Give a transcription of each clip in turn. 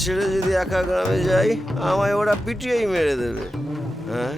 ছেড়ে যদি একা গ্রামে যাই আমায় ওরা পিটিয়েই মেরে দেবে হ্যাঁ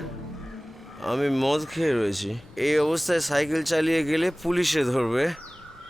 আমি মদ খেয়ে রয়েছি এই অবস্থায় সাইকেল চালিয়ে গেলে পুলিশে ধরবে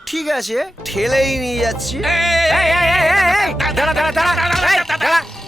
ঠিক আছে ঠেলেই নিয়ে যাচ্ছি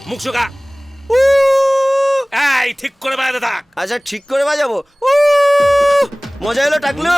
মুখ এই ঠিক করে বাজাতে থাক আচ্ছা ঠিক করে বাজাবো মজা এলো টাকলু!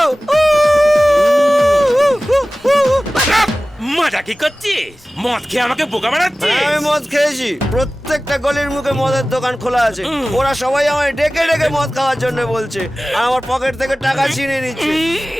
মজা কি করছিস? মদ খেয়ে আমাকে বোকা বানাচ্ছিস? হ্যাঁ, আমি মদ খেয়েছি। প্রত্যেকটা গলির মুখে মদের দোকান খোলা আছে। ওরা সবাই আমায় ডেকে ডেকে মদ খাওয়ার জন্য বলছে। আর আমার পকেট থেকে টাকা ছিনিয়ে নিচ্ছে।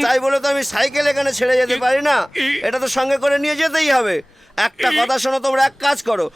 তাই বলে তো আমি সাইকেল এখানে ছেড়ে যেতে পারি না। এটা তো সঙ্গে করে নিয়ে যেতেই হবে। একটা কথা শোনো তোমরা এক কাজ করো।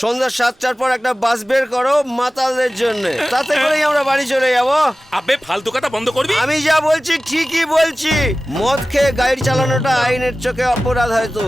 সন্ধ্যা সাতটার পর একটা বাস বের করো মাতালদের জন্য। তাতে করেই আমরা বাড়ি চলে যাব। আবে ফালতু কথা বন্ধ করবি? আমি যা বলছি ঠিকই বলছি। মদ খেয়ে গাড়ি চালানোটা আইনের চোখে অপরাধ হয়তো।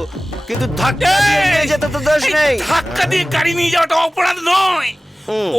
কিন্তু ধাক্কা দিয়ে নিয়ে যেতে তো দোষ নেই। ধাক্কা দিয়ে গাড়ি নিয়ে যাওয়াটা অপরাধ নয়।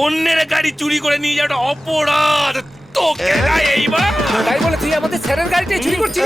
অন্যের গাড়ি চুরি করে নিয়ে যাওয়াটা অপরাধ। তোকে না এইবার। তাই বলে তুই আমাদের স্যারের গাড়িটা চুরি করছিস?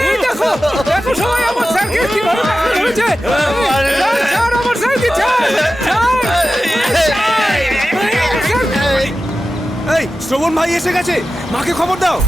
এই দেখো দেখো সবাই আমার স্যারকে কীভাবে টাকা ধরেছে ছাড়, ছাড় আমার স্যারকে ছাড়। এই শ্রবণ ভাই এসে গেছে। মাকে খবর দাও।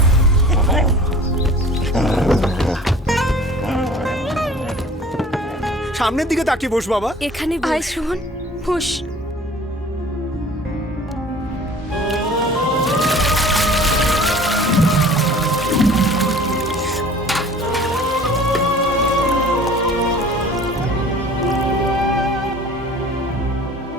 সামনের দিকে তাকিয়ে বস বাবা। এখানে আয় শোন হুশ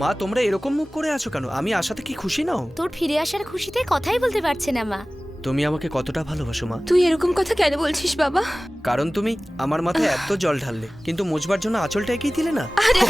মা তোমরা এরকম মুখ করে আছো কেন? আমি আশাতে কি খুশি নাও? তোর ফিরে আসার খুশিতে কথাই বলতে পারছে না মা। তুমি আমাকে কতটা ভালোবাসো মা। তুই এরকম কথা কেন বলছিস বাবা? কারণ তুমি আমার মাথায় এত জল ঢাললে কিন্তু মোচবার জন্য আঁচলটা এগিয়ে দিলে না? আরে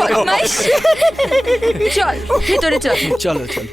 বদমাইশ। চল ভেতরে চল। চলো চলো।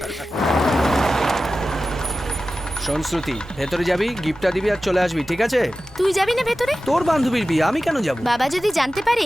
শ্রুতি ভেতরে যাবি গিফটটা দিবি আর চলে আসবি ঠিক আছে? তুই যাবি না ভেতরে? তোর বান্ধবীর বিয়ে আমি কেন যাব? বাবা যদি জানতে পারে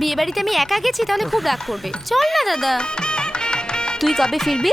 বিয়ে বাড়িতে আমি একা গেছি তাহলে খুব রাগ করবে। চল না দাদা। তুই কবে ফিরবি?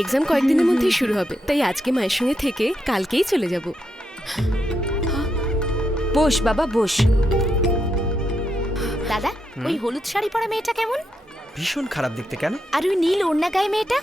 এক্সাম কয়েকদিনের মধ্যেই শুরু হবে তাই আজকে মায়ের সঙ্গে থেকে কালকেই চলে যাব। বস বাবা বস। দাদা ওই হলুদ শাড়ি পরা মেয়েটা কেমন? ভীষণ খারাপ দেখতে কেন? আর ওই নীল ওড়না গায়ে মেয়েটা?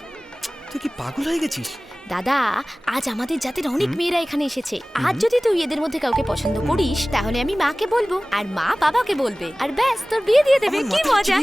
তুই কি পাগল হয়ে গেছিস? দাদা আজ আমাদের জাতের অনেক মেয়েরা এখানে এসেছে। আজ যদি তুই এদের মধ্যে কাউকে পছন্দ করিস তাহলে আমি মাকে বলব আর মা বাবাকে বলবে। আর ব্যাস তোর বিয়ে দিয়ে দেবে। কি মজা।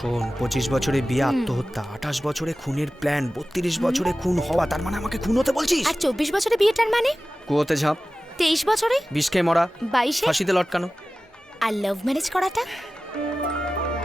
শোন পঁচিশ বছরে বিয়ে আত্মহত্যা আঠাশ বছরে খুনের প্ল্যান বত্রিশ বছরে খুন হওয়া তার মানে আমাকে খুন হতে বলছিস? আর চব্বিশ বছরে বিয়েটার মানে? কুয়োতে ঝাঁপ। তেইশ বছরে? বিষ খেয়ে মরা। বাইশে? ফাঁসিতে লটকানো। আর লাভ ম্যারেজ করাটা?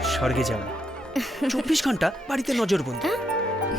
স্বর্গে যাওয়া। চব্বিশ ঘণ্টা বাড়িতে নজরবন্দি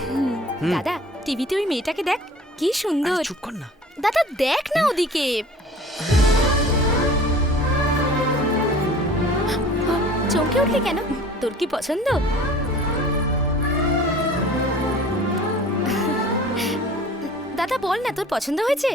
হুম। দাদা টিভিতে ওই মেয়েটাকে দেখ কি সুন্দর। চুপ কর না। দাদা দেখ না ওদিকে। চমকে উঠলি কেন? তোর কি পছন্দ? দাদা বল না তোর পছন্দ হয়েছে?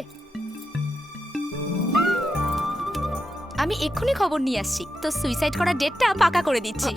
আমি এক্ষুনি খবর নিয়ে আসছি। তোর সুইসাইড করার ডেটটা পাকা করে দিচ্ছি।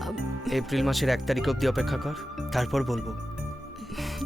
এপ্রিল মাসের এক তারিখ অবধি অপেক্ষা কর তারপর বলব।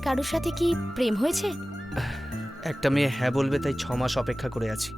কারোর সাথে কি প্রেম হয়েছে? একটা মেয়ে হ্যাঁ বলবে তাই ছ মাস অপেক্ষা করে আছি।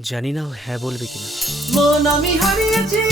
জানি না ও হ্যাঁ বলবে কিনা। মন আমি হারিয়েছি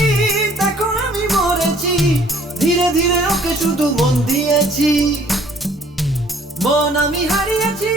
দেখো আমি মরেছি। ধীরে ধীরে ওকে শুধু মন দিয়েছি। মন আমি হারিয়েছি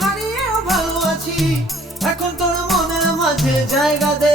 হারিয়েও ভালো আছি এখন তোর মনের মাঝে জায়গা দে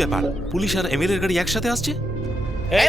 ব্যাপার পুলিশ আর এমএলএ গাড়ি একসাথে আসছে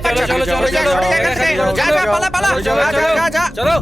চলো চলো চলো চলো চলো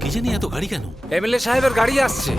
কি জানি এত গাড়ি কেন এমএলএ সাহেবের গাড়ি আসছে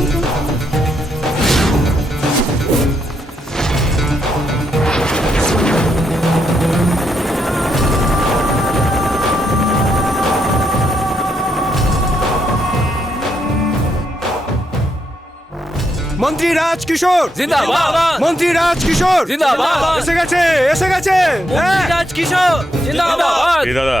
মন্ত্রী রাজ কিশোর জিন্দাবাদ। মন্ত্রী রাজ কিশোর জিন্দাবাদ। এসে গেছে এসে গেছে। হ্যাঁ। রাজ কিশোর জিন্দাবাদ দাদা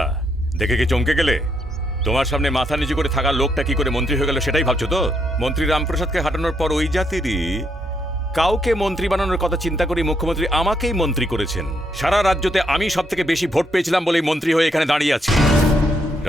দেখে কি চমকে গেলে? তোমার সামনে মাথা নিচু করে থাকা লোকটা কি করে মন্ত্রী হয়ে গেল সেটাই ভাবছ তো? মন্ত্রী রামপ্রসাদকে হাঁটানোর পর ওই জাতিরই কাউকে মন্ত্রী বানানোর কথা চিন্তা করে মুখ্যমন্ত্রী আমাকেই মন্ত্রী করেছেন। সারা রাজ্যতে আমি সব থেকে বেশি ভোট পেয়েছিলাম বলেই মন্ত্রী হয়ে এখানে দাঁড়িয়ে আছি।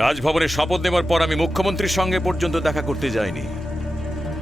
রাজভবনে শপথ নেবার পর আমি মুখ্যমন্ত্রীর সঙ্গে পর্যন্ত দেখা করতে যাইনি।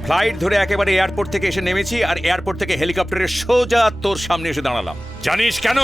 ফ্লাইট ধরে একেবারে এয়ারপোর্ট থেকে এসে নেমেছি আর এয়ারপোর্ট থেকে হেলিকপ্টারে সোজা তোর সামনে এসে দাঁড়ালাম। জানিস কেন?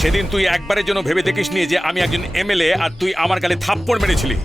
সেদিন তুই একবারের জন্য ভেবে দেখিস নি যে আমি একজন এমএলএ আর তুই আমার গালে থাপ্পড় মেরেছিলি।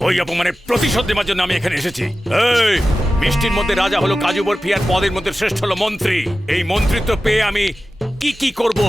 ওই অপমানের প্রতিশোধ নেবার জন্য আমি এখানে এসেছি। এই, মিষ্টির মধ্যে রাজা হলো কাজু বরফি আর পদের মধ্যে শ্রেষ্ঠ হলো মন্ত্রী। এই মন্ত্রিত্ব পেয়ে আমি কি কি করব?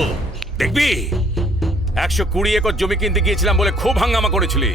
দেখবি? একশো কুড়ি একর জমি কিনতে গিয়েছিলাম বলে খুব হাঙ্গামা করেছিলি।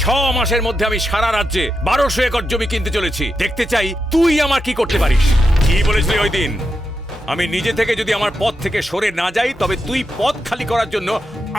ছ মাসের মধ্যে আমি সারা রাজ্যে বারোশো একর জমি কিনতে চলেছি। দেখতে চাই তুই আমার কি করতে পারিস। কি বলেছিলি ওই দিন? আমি নিজে থেকে যদি আমার পথ থেকে সরে না যাই তবে তুই পথ খালি করার জন্য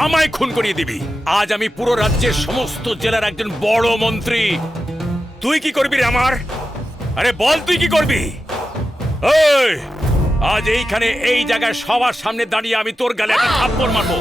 আমায় খুন করিয়ে দিবি। আজ আমি পুরো রাজ্যের সমস্ত জেলার একজন বড় মন্ত্রী। তুই কি করবি রে আমার? আরে বল তুই কি করবি? আজ এইখানে এই জায়গায় সবার সামনে দাঁড়িয়ে আমি তোর গালে একটা থাপ্পড় মারবো।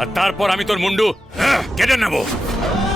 আর তারপর আমি তোর মুন্ডু হ্যাঁ, কেটে নেব।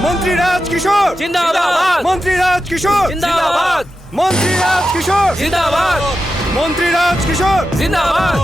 মন্ত্রী রাজ কিশোর। জিন্দাবাদ। মন্ত্রী রাজ কিশোর। জিন্দাবাদ। মন্ত্রী রাজ কিশোর। জিন্দাবাদ। মন্ত্রী রাজ কিশোর। জিন্দাবাদ।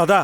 দাদা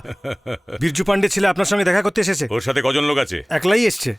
বীরজু পান্ডে ছেলে আপনার সঙ্গে দেখা করতে এসেছে। ওর সাথে কজন লোক আছে? একলাই এসছে।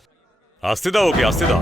আসতে দাও ওকে আসতে দাও।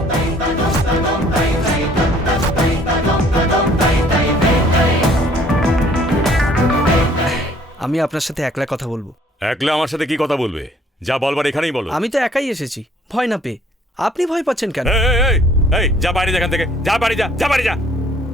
আমি আপনার সাথে একলা কথা বলব। একলা আমার সাথে কি কথা বলবে? যা বলবার এখানেই বলো। আমি তো একাই এসেছি ভয় না পেয়ে। আপনি ভয় পাচ্ছেন কেন? এই, এই, এই, এই যা বাইরে যা এখান থেকে যা বাড়ি যা যা বাড়ি যা।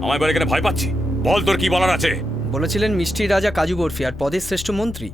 আমার এবার এখানে ভয় পাচ্ছি। বল তোর কি বলার আছে? বলেছিলেন মিষ্টি রাজা কাজু বরফি আর পদের শ্রেষ্ঠ মন্ত্রী।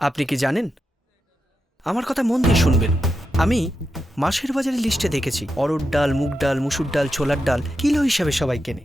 আপনি কি জানেন? আমার কথা মন দিয়ে শুনবেন। আমি মাসের বাজারের লিস্টে দেখেছি, অরড় ডাল, মুগ ডাল, মুসুর ডাল, ছোলার ডাল, কিলো হিসাবে সবাই কেনে।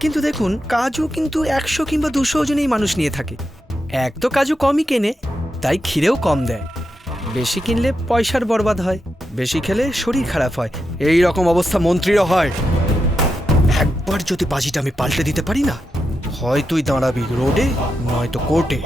কিন্তু দেখুন, কাজু কিন্তু একশো কিংবা দুশো ওজনেই মানুষ নিয়ে থাকে। এক তো কাজু কমই কেনে, তাই ক্ষীরেও কম দেয়। বেশি কিনলে পয়সার বরবাদ হয়, বেশি খেলে শরীর খারাপ হয়। এই রকম অবস্থা মন্ত্রীরও হয়। একবার যদি বাজিটা আমি পাল্টে দিতে পারি না, হয় তুই দাঁড়াবি রোডে, নয়তো কোর্টে।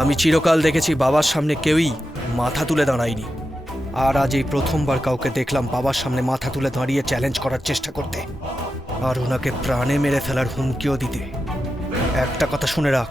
আমি চিরকাল দেখেছি বাবার সামনে কেউই মাথা তুলে দাঁড়ায়নি। আর আজ এই প্রথমবার কাউকে দেখলাম বাবার সামনে মাথা তুলে দাঁড়িয়ে চ্যালেঞ্জ করার চেষ্টা করতে। আর ওনাকে প্রাণে মেরে ফেলার হুমকিও দিতে। একটা কথা শুনে রাখ,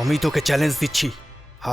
আমি তোকে চ্যালেঞ্জ দিচ্ছি।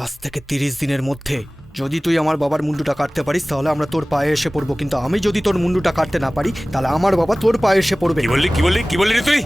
আজ থেকে তিরিশ দিনের মধ্যে যদি তুই আমার বাবার মুন্ডুটা কাটতে পারিস, তাহলে আমরা তোর পায়ে এসে পড়ব। কিন্তু আমি যদি তোর মুন্ডুটা কাটতে না পারি, তাহলে আমার বাবা তোর পায়ে এসে পড়বে। কি বললি কি বললি কি বললি তুই?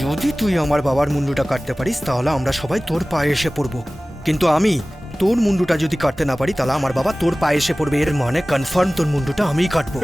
যদি তুই আমার বাবার মুন্ডুটা কাটতে পারিস তাহলে আমরা সবাই তোর পায়ে এসে পড়ব। কিন্তু আমি তোর মুন্ডুটা যদি কাটতে না পারি তাহলে আমার বাবা তোর পায়ে এসে পড়বে। এর মানে কনফার্ম তোর মুন্ডুটা আমিই কাটবো।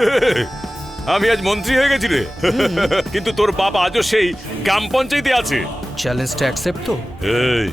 আমি আজ মন্ত্রী হয়ে গেছি রে। কিন্তু তোর বাপ আজও সেই গ্রাম পঞ্চায়েতে আছে। চ্যালেঞ্জটা অ্যাকসেপ্ট তো? এই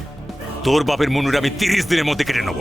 তোর বাপের মনুরে আমি তিরিশ দিনের মধ্যে কেটে নেব।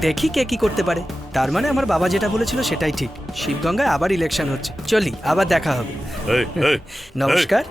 দেখি কে কি করতে পারে। তার মানে আমার বাবা যেটা বলেছিল সেটাই ঠিক। শিবগঙ্গায় আবার ইলেকশন হচ্ছে। চলি আবার দেখা হবে। এই, এই, নমস্কার।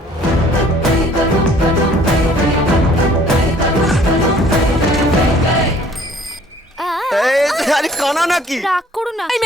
এই আরে কানা নাকি? রাগ করো না। এই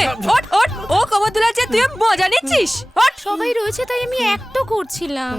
ও কবর দুলাচ্ছে তুই মজা নিচ্ছিস। ওঠ। সবাই রয়েছে তাই আমি একটু করছিলাম।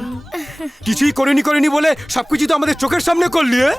কিছুই করিনি করিনি বলে সবকিছু তো আমাদের চোখের সামনে করলি এ?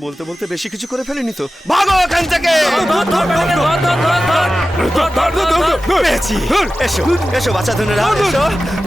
বলতে বলতে বেশি কিছু করে ফেলেনি তো ভাগো ওখান থেকে পেয়েছি এসো এসো বাচ্চা ধনেরা এসো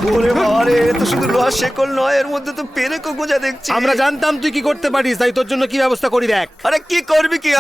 ওরে বাবা রে তো শুধু লোহার শেকল নয় এর মধ্যে তো পেরে কোকোজা দেখছি আমরা জানতাম তুই কি করতে পারিস তাই তোর জন্য কি ব্যবস্থা করি দেখ আরে কি করবি কি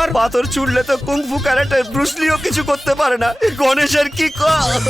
আর পাথর ছুড়লে তো কুংফু ক্যারেক্টার ব্রুসলিও কিছু করতে পারে না গণেশের কি কর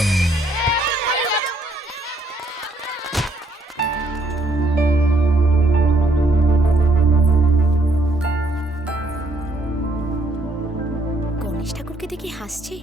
হাসছে।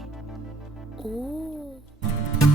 ও।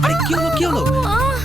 আরে কি হলো কি হলো?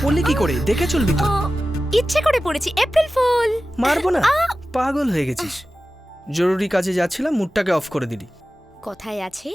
বললি কি করে? দেখে চলবি তো। ইচ্ছে করে পড়েছি এপ্রিল ফুল মারবো না? পাগল হয়ে গেছিস। জরুরি কাজে যাচ্ছিলাম মুডটাকে অফ করে দিলি। কথায় আছে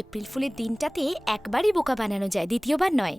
এপ্রিল ফুলের দিনটাতে একবারই বোকা বানানো যায় দ্বিতীয়বার নয়।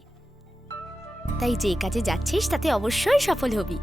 তাই যে কাজে যাচ্ছিস তাতে অবশ্যই সফল হবি।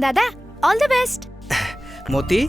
দাদা অল দ্য বেস্ট মতি?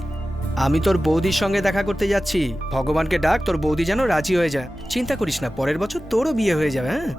আমি তোর বৌদির সঙ্গে দেখা করতে যাচ্ছি। ভগবানকে ডাক তোর বৌদি যেন রাজি হয়ে যায়। চিন্তা করিস না পরের বছর তোরও বিয়ে হয়ে যাবে হ্যাঁ?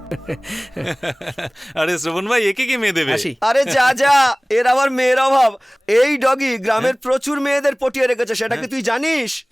আরে শ্রবণ ভাই একে কি মেয়ে দেবে? আসি। আরে যা যা এর আবার মেয়ের অভাব। এই ডগি গ্রামের প্রচুর মেয়েদের পটিয়ে রেখেছে সেটা কি তুই জানিস?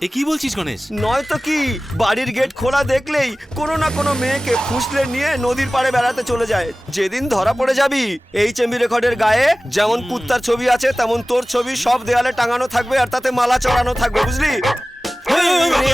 এ কি বলছিস গণেশ? নয়তো কি বাড়ির গেট খোলা দেখলেই কোনো না কোনো মেয়েকে ফুসলে নিয়ে নদীর পাড়ে বেড়াতে চলে যায়। যেদিন ধরা পড়ে যাবি এই চেম্বি রেকর্ডের গায়ে যেমন কুত্তার ছবি আছে তেমন তোর ছবি সব দেয়ালে টাঙানো থাকবে আর তাতে মালা চড়ানো থাকবে বুঝলি?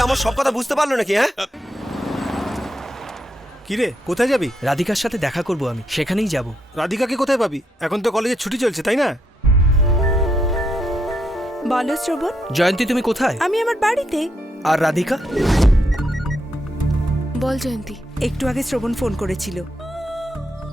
আমার সব কথা বুঝতে পারল নাকি হ্যাঁ? কিরে কোথায় যাবি? রাধিকার সাথে দেখা করব আমি সেখানেই যাব। রাধিকাকে কোথায় পাবি? এখন তো কলেজে ছুটি চলছে তাই না? বলো শ্রবণ জয়ন্তী তুমি কোথায়? আমি আমার বাড়িতে। আর রাধিকা? বল জয়ন্তী। একটু আগে শ্রবণ ফোন করেছিল।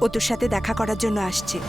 ও তোর সাথে দেখা করার জন্য আসছে।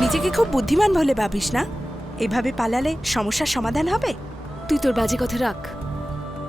নিজেকে খুব বুদ্ধিমান বলে ভাবিস না? এভাবে পালালে সমস্যার সমাধান হবে? তুই তোর বাজে কথা রাখ।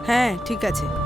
হ্যাঁ ঠিক আছে।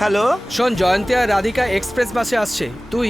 হ্যালো? শোন জয়ন্তী আর রাধিকা এক্সপ্রেস বাসে আসছে। তুই?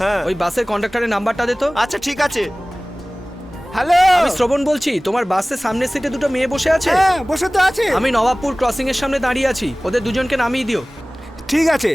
হ্যাঁ। ওই বাসের কন্ডাক্টরের নাম্বারটা দে তো। আচ্ছা ঠিক আছে। হ্যালো? আমি শ্রবণ বলছি তোমার বাসের সামনের সিটে দুটো মেয়ে বসে আছে? হ্যাঁ বসে তো আছে। আমি নবাবপুর ক্রসিং এর সামনে দাঁড়িয়ে আছি ওদের দুজনকে নামিয়ে দিও। ঠিক আছে।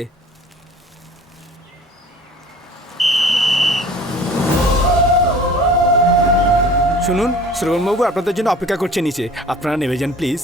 শুনুন শ্রবণবাবু আপনাদের জন্য অপেক্ষা করছে নিচে। আপনারা নেমে যান প্লিজ।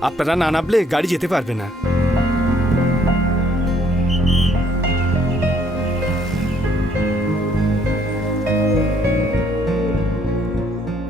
আপনারা না নামলে গাড়ি যেতে পারবে না।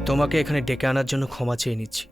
তোমাকে এখানে ডেকে আনার জন্য ক্ষমা চেয়ে নিচ্ছি।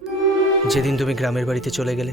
যেদিন তুমি গ্রামের বাড়িতে চলে গেলে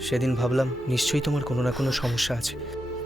সেদিন ভাবলাম নিশ্চয়ই তোমার কোনো না কোনো সমস্যা আছে।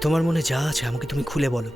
তোমার মনে যা আছে আমাকে তুমি খুলে বলো।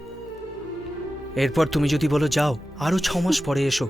এরপর তুমি যদি বলো যাও আরও ছ মাস পরে এসো।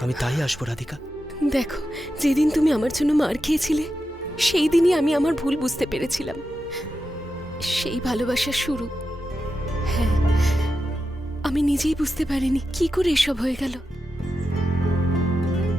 আমি তাই আসব রাধিকা। দেখো যেদিন তুমি আমার জন্য মার খেয়েছিলে সেই দিনই আমি আমার ভুল বুঝতে পেরেছিলাম। সেই ভালোবাসা শুরু। হ্যাঁ আমি নিজেই বুঝতে পারিনি কি করে এসব হয়ে গেল।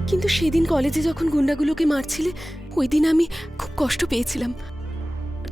কিন্তু সেদিন কলেজে যখন গুন্ডাগুলোকে মারছিলে, ওই দিন আমি খুব কষ্ট পেয়েছিলাম।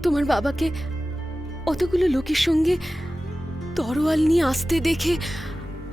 তোমার বাবাকে অতগুলো লোকের সঙ্গে তরোয়াল নিয়ে আসতে দেখে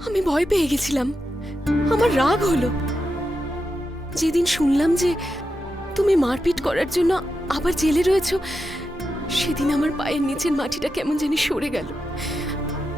আমি ভয় পেয়ে গেছিলাম। আমার রাগ হলো। যেদিন শুনলাম যে তুমি মারপিট করার জন্য আবার জেলে রয়েছো? সেদিন আমার পায়ের নিচের মাটিটা কেমন জানি সরে গেল।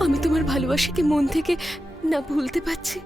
আমি তোমার ভালোবাসাকে মন থেকে না ভুলতে পারছি,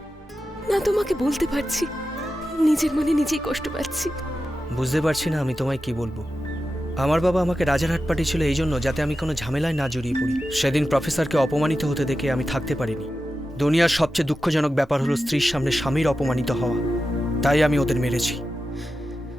না তোমাকে বলতে পারছি, নিজের মনে নিজেই কষ্ট পাচ্ছি। বুঝতে পারছি না আমি তোমায় কি বলব। আমার বাবা আমাকে রাজারহাট পাঠিয়েছিল এই জন্য যাতে আমি কোনো ঝামেলায় না জড়িয়ে পড়ি। সেদিন প্রফেসরকে অপমানিত হতে দেখে আমি থাকতে পারিনি। দুনিয়ার সবচেয়ে দুঃখজনক ব্যাপার হলো স্ত্রীর সামনে স্বামীর অপমানিত হওয়া। তাই আমি ওদের মেরেছি।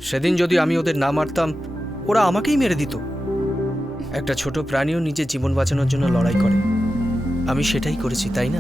সেদিন যদি আমি ওদের না মারতাম ওরা আমাকেই মেরে দিত। একটা ছোট প্রাণীও নিজের জীবন বাঁচানোর জন্য লড়াই করে। আমি সেটাই করেছি তাই না?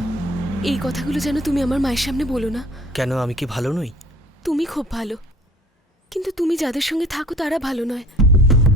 এই কথাগুলো যেন তুমি আমার মায়ের সামনে বলো না। কেন আমি কি ভালো নই? তুমি খুব ভালো। কিন্তু তুমি যাদের সঙ্গে থাকো তারা ভালো নয়।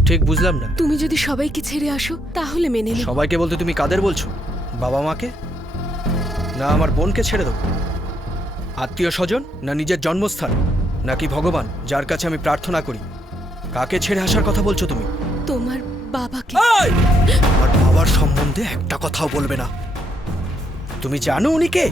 ঠিক বুঝলাম না। তুমি যদি সবাইকে ছেড়ে আসো তাহলে মেনে সবাইকে বলতে তুমি কাদের বলছো? বাবা মাকে? না আমার বোনকে ছেড়ে দেবো। আত্মীয় স্বজন? না নিজের জন্মস্থান? নাকি ভগবান যার কাছে আমি প্রার্থনা করি? কাকে ছেড়ে আসার কথা বলছো তুমি? তোমার বাবাকে। আর বাবার সম্বন্ধে একটা কথাও বলবে না। তুমি জানো উনি কে?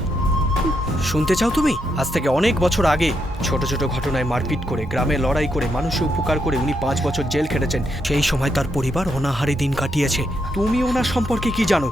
শুনতে চাও তুমি? আজ থেকে অনেক বছর আগে ছোট ছোট ঘটনায় মারপিট করে গ্রামে লড়াই করে মানুষের উপকার করে উনি পাঁচ বছর জেল খেটেছেন। সেই সময় তার পরিবার অনাহারে দিন কাটিয়েছে। তুমি ওনার সম্পর্কে কি জানো?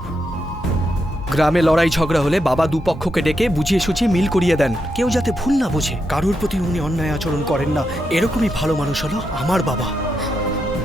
গ্রামে লড়াই ঝগড়া হলে বাবা দুপক্ষকে ডেকে বুঝিয়ে সুঝিয়ে মিল করিয়ে দেন। কেউ যাতে ভুল না বোঝে কারুর প্রতি উনি অন্যায় আচরণ করেন না। এরকমই ভালো মানুষ হলো আমার বাবা।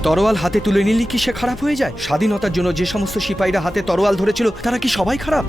তরোয়াল হাতে তুলে নিলে কি সে খারাপ হয়ে যায়? স্বাধীনতার জন্য যে সমস্ত সিপাহীরা হাতে তরোয়াল ধরেছিল তারা কি সবাই খারাপ?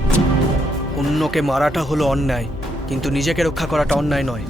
অন্যকে মারাটা হলো অন্যায় কিন্তু নিজেকে রক্ষা করাটা অন্যায় নয়।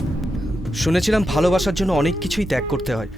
শুনেছিলাম ভালোবাসার জন্য অনেক কিছুই ত্যাগ করতে হয়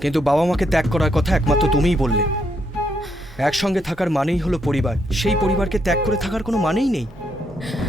কিন্তু বাবা মাকে ত্যাগ করার কথা একমাত্র তুমিই বললে। একসঙ্গে থাকার মানেই হলো পরিবার। সেই পরিবারকে ত্যাগ করে থাকার কোনো মানেই নেই।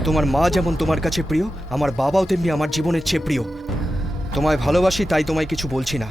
তোমার মা যেমন তোমার কাছে প্রিয়, আমার বাবাও তেমনি আমার জীবনের চেয়ে প্রিয়। তোমায় ভালোবাসি, তাই তোমায় কিছু বলছি না।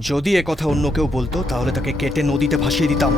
যদি এ কথা অন্য কেউ বলতো, তাহলে তাকে কেটে নদীতে ভাসিয়ে দিতাম।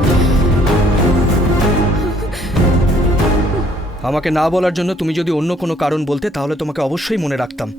আমাকে না বলার জন্য তুমি যদি অন্য কোনো কারণ বলতে, তাহলে তোমাকে অবশ্যই মনে রাখতাম।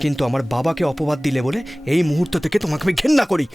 কিন্তু আমার বাবাকে অপবাদ দিলে বলে, এই মুহূর্ত থেকে তোমাকে আমি ঘেন্না করি।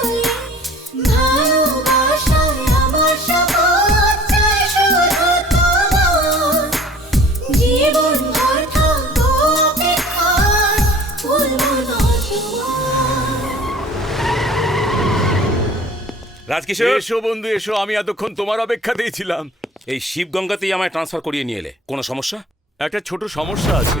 রাজকিশোর এসো বন্ধু এসো। আমি এতক্ষণ তোমার অপেক্ষাতেই ছিলাম। এই শিবগঙ্গাতেই আমায় ট্রান্সফার করিয়ে নিয়ে এলে। কোনো সমস্যা? একটা ছোট সমস্যা আছে।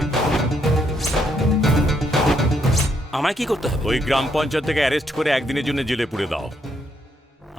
আমায় কি করতে হবে? ওই গ্রাম পঞ্চায়েত থেকে অ্যারেস্ট করে একদিনের জন্য জেলে পুরে দাও।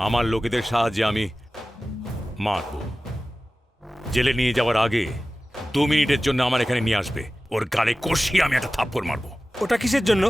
আমার লোকেদের সাহায্যে আমি মারব। জেলে নিয়ে যাওয়ার আগে দু মিনিটের জন্য আমার এখানে নিয়ে আসবে। ওর গালে কষিয়ে আমি একটা থাপ্পড় মারবো। ওটা কিসের জন্য?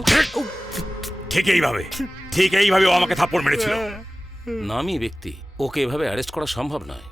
ঠিক এইভাবে। ঠিক এইভাবে ও আমাকে থাপ্পড় মেরেছিল। নামি ব্যক্তি। ওকে এভাবে অ্যারেস্ট করা সম্ভব নয়।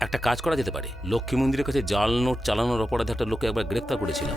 একটা কাজ করা যেতে পারে। লক্ষ্মী মন্দিরের কাছে জাল নোট চালানোর অপরাধে একটা লোককে একবার গ্রেপ্তার করেছিলাম।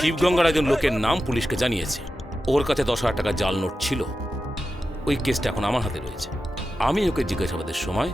শিবগঙ্গার একজন লোকের নাম পুলিশকে জানিয়েছে। ওর কাছে দশ হাজার টাকা জাল নোট ছিল। ওই কেসটা এখন আমার হাতে রয়েছে। আমি ওকে জিজ্ঞাসাবাদের সময়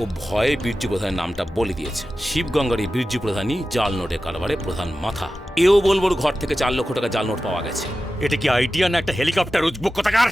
ও ভয়ে বীরজু প্রধানের নামটা বলে দিয়েছে। শিবগঙ্গার এই বীরজু প্রধানই জাল নোটের কারবারে প্রধান মাথা। এও বলব ওর ঘর থেকে চার লক্ষ টাকা জাল নোট পাওয়া গেছে। এটা কি আইডিয়া না একটা হেলিকপ্টার উজবুক কোথাকার?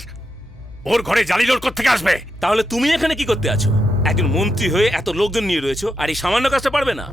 ওর ঘরে জালি লোড থেকে আসবে? তাহলে তুমি এখানে কি করতে আছো? একজন মন্ত্রী হয়ে এত লোকজন নিয়ে রয়েছো আর এই সামান্য কাজটা পারবে না?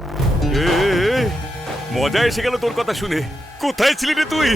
মজা এসে গেল তোর কথা শুনে। কোথায় ছিলি রে তুই?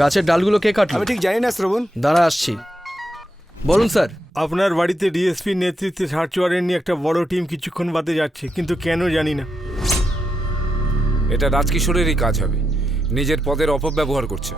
গাছের ডালগুলো কে কাটলো? আমি ঠিক জানি না শ্রবণ। দাঁড়া আসছি। বলুন স্যার। আপনার বাড়িতে ডিএসপির নেতৃত্বে সার্চ ওয়ারেন্ট নিয়ে একটা বড় টিম কিছুক্ষণ বাদে যাচ্ছে কিন্তু কেন জানি না। এটা রাজকিশোরেরই কাজ হবে। নিজের পদের অপব্যবহার করছে।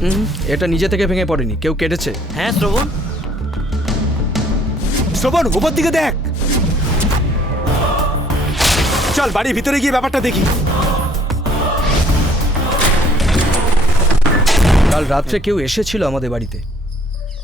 হুম, এটা নিজে থেকে ভেঙে পড়েনি। কেউ কেটেছে? হ্যাঁ শ্রবণ। শ্রবণ উপর দিকে দেখ। চল বাড়ির ভিতরে গিয়ে ব্যাপারটা দেখি। কাল রাত্রে কেউ এসেছিল আমাদের বাড়িতে।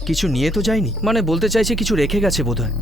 কিছু নিয়ে তো যায়নি। মানে বলতে চাইছে কিছু রেখে গেছে বোধহয়।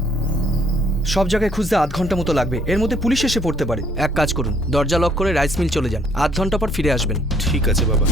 সব জায়গায় খুঁজতে আধ ঘণ্টা মতো লাগবে। এর মধ্যে পুলিশ এসে পড়তে পারে। এক কাজ করুন দরজা লক করে রাইস মিল চলে যান। আধ ঘণ্টা পর ফিরে আসবেন। ঠিক আছে বাবা।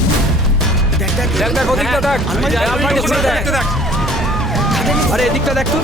আরে এদিকটা দেখ তো।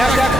দেখ দেখ।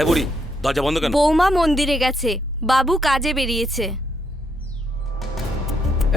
এই বুড়ি। দরজা বন্ধ কেন? বৌমা মন্দিরে গেছে। বাবু কাজে বেরিয়েছে।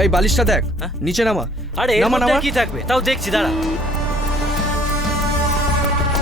এই বালিশটা দেখ নিচে নামা। আরে নামা নামা। কি থাকবে? তাও দেখছি দাঁড়া।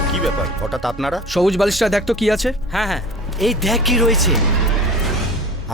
কি ব্যাপার? হঠাৎ আপনারা? সবুজ বালিশটা দেখ তো কি আছে। হ্যাঁ হ্যাঁ। এই দেখ কি রয়েছে।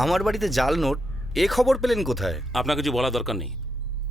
আমার বাড়িতে জাল নোট এ খবর পেলেন কোথায়? আপনার কিছু বলার দরকার নেই।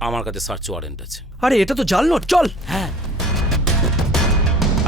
আমার কাছে সার্চ ওয়ারেন্ট আছে। আরে এটা তো জাল নোট চল। হ্যাঁ।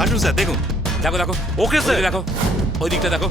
আসুন স্যার দেখুন। দেখো দেখো। ওকে স্যার দেখো। ওই দিকটা দেখো।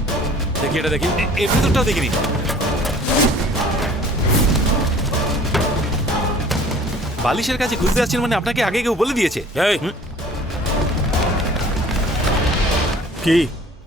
দেখি এটা দেখি। এর ভিতরটাও দেখিনি। বালিশের কাছে খুঁজতে যাচ্ছেন মানে আপনাকে আগে কেউ বলে দিয়েছে। কি?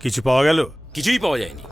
কিছু পাওয়া গেল? কিছুই পাওয়া যায়নি।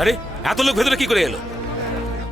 আরে এত লোক ভেতরে কি করে এলো?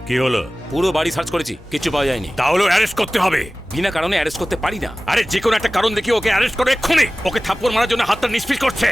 কি হলো? পুরো বাড়ি সার্চ করেছি কিছু পাওয়া যায়নি। তাহলে অ্যারেস্ট করতে হবে। বিনা কারণে অ্যারেস্ট করতে পারি না। আরে যে কোনো একটা কারণ দেখি ওকে অ্যারেস্ট করে এক্ষুনি। ওকে থাপ্পড় মারার জন্য হাতটা নিষ্পিস করছে।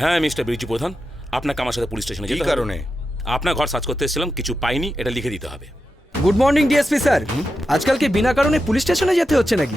হ্যাঁ মিস্টার বিরজু প্রধান আপনাকে আমার সাথে পুলিশ স্টেশনে যেতে কারণে? আপনার ঘর সার্চ করতে এসেছিলাম কিছু পাইনি এটা লিখে দিতে হবে। Good morning DSP sir. আজকাল কি বিনা কারণে পুলিশ স্টেশনে যেতে হচ্ছে নাকি?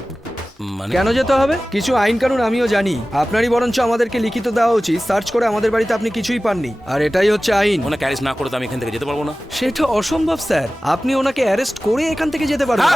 মানে? কেন যেতে হবে? কিছু আইন কানুন আমিও জানি। আপনারই বরঞ্চ আমাদেরকে লিখিত দেওয়া উচিত সার্চ করে আমাদের বাড়িতে আপনি কিছুই পাননি। আর এটাই হচ্ছে আইন। ওনাকে অ্যারেস্ট না করে তো আমি এখান থেকে যেতে পারব না। সেটা অসম্ভব স্যার। আপনি ওনাকে অ্যারেস্ট করে এখান থেকে যেতে পারবেন।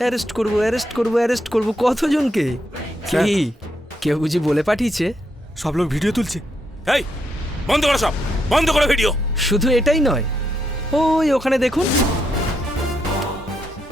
অ্যারেস্ট করব অ্যারেস্ট করব অ্যারেস্ট করব কতজনকে? কি? কেউ বুঝি বলে পাঠিয়েছে? সব লোক ভিডিও তুলছে। এই বন্ধ করো সব বন্ধ করো ভিডিও। শুধু এটাই নয় ওই ওখানে দেখুন।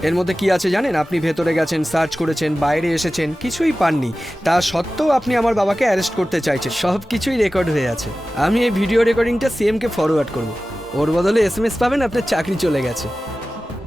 এর মধ্যে কি আছে জানেন? আপনি ভেতরে গেছেন সার্চ করেছেন বাইরে এসেছেন কিছুই পাননি। তা সত্ত্বেও আপনি আমার বাবাকে অ্যারেস্ট করতে চাইছেন। সব কিছুই রেকর্ড হয়ে আছে। আমি এই ভিডিও রেকর্ডিংটা সিএমকে ফরওয়ার্ড করব। ওর বদলে এস এম এস পাবেন আপনার চাকরি চলে গেছে।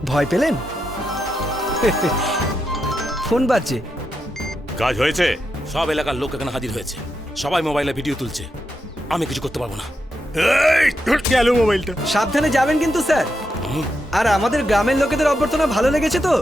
ভয় পেলেন? ফোন বাজছে। কাজ হয়েছে? সব এলাকার লোক এখানে হাজির হয়েছে। সবাই মোবাইলে ভিডিও তুলছে। আমি কিছু করতে পারব না। গেল মোবাইলটা? সাবধানে যাবেন কিন্তু স্যার। আর আমাদের গ্রামের লোকেদের অভ্যর্থনা ভালো লেগেছে তো?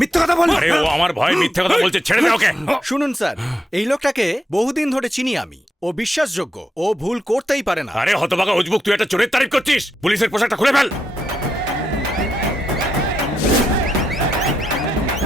মিথ্যা কথা বল। আরে ও আমার ভয় মিথ্যে কথা বলছে ছেড়ে দে ওকে। শুনুন স্যার এই লোকটাকে বহুদিন ধরে চিনি আমি। ও বিশ্বাসযোগ্য ও ভুল করতেই পারে না। আরে হতবাগা উজবুক তুই একটা চোরের তারিফ করছিস? পুলিশের পোশাকটা খুলে ফেল।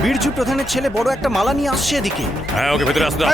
বীরজু প্রধানের ছেলে বড় একটা মালা নিয়ে আসছে এদিকে। হ্যাঁ ওকে ভেতরে আসতে দাও।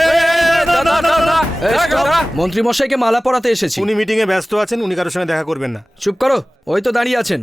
মন্ত্রী মশাইকে মালা পরাতে এসেছি। উনি মিটিং এ ব্যস্ত আছেন উনি কারোর সঙ্গে দেখা করবেন না। চুপ করো ওই তো দাঁড়িয়ে আছেন।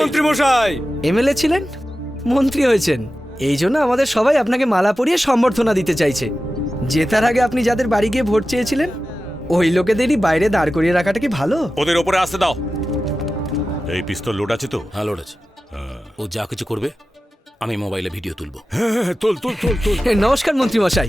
মন্ত্রী মশাই। এমএলএ ছিলেন? মন্ত্রী হয়েছেন। এই জন্য আমাদের সবাই আপনাকে মালা পরিয়ে সম্বর্ধনা দিতে চাইছে। জেতার আগে আপনি যাদের বাড়ি গিয়ে ভোট চেয়েছিলেন ওই লোকেদেরই বাইরে দাঁড় করিয়ে রাখাটা কি ভালো? ওদের ওপরে আসতে দাও। এই পিস্তল লোড আছে তো? হ্যাঁ লোড আছে। ও যা কিছু করবে আমি মোবাইলে ভিডিও তুলবো। তোল তোল তোল তোল। নমস্কার মন্ত্রী মশাই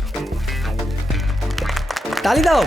তালি দাও।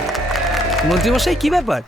মন্ত্রী মশাই কি ব্যাপার?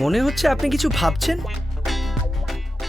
মনে হচ্ছে আপনি কিছু ভাবছেন?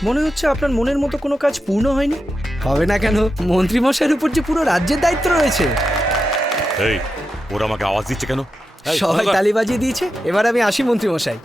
মনে হচ্ছে আপনার মনের মতো কোনো কাজ পূর্ণ হয়নি? হবে না কেন? মন্ত্রী মশাইয়ের উপর যে পুরো রাজ্যের দায়িত্ব রয়েছে। এই ওরা আমাকে আওয়াজ দিচ্ছে কেন? সবাই তালি বাজিয়ে দিয়েছে। এবার আমি আসি মন্ত্রী মশাই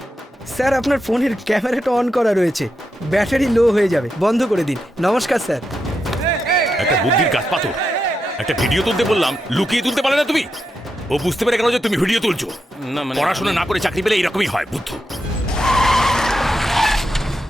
স্যার আপনার ফোনের ক্যামেরাটা অন করা রয়েছে। ব্যাটারি লো হয়ে যাবে। বন্ধ করে দিন। নমস্কার স্যার। একটা বুদ্ধির গাছ পাথর। একটা ভিডিও তুলতে বললাম লুকিয়ে তুলতে পারে না তুমি? ও বুঝতে পেরে গেল যে তুমি ভিডিও তুলছো। না মানে পড়াশোনা না করে চাকরি পেলে এরকমই হয় বুদ্ধ।